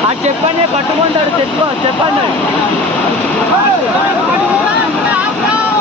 ఆ చెప్పండి పట్టుకుంటాడు చెప్పు చెప్పండి.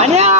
అనియా!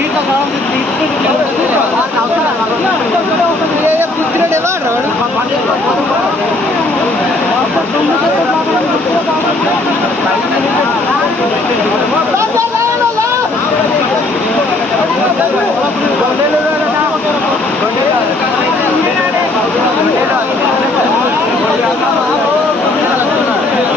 聞いたから、聞いたから。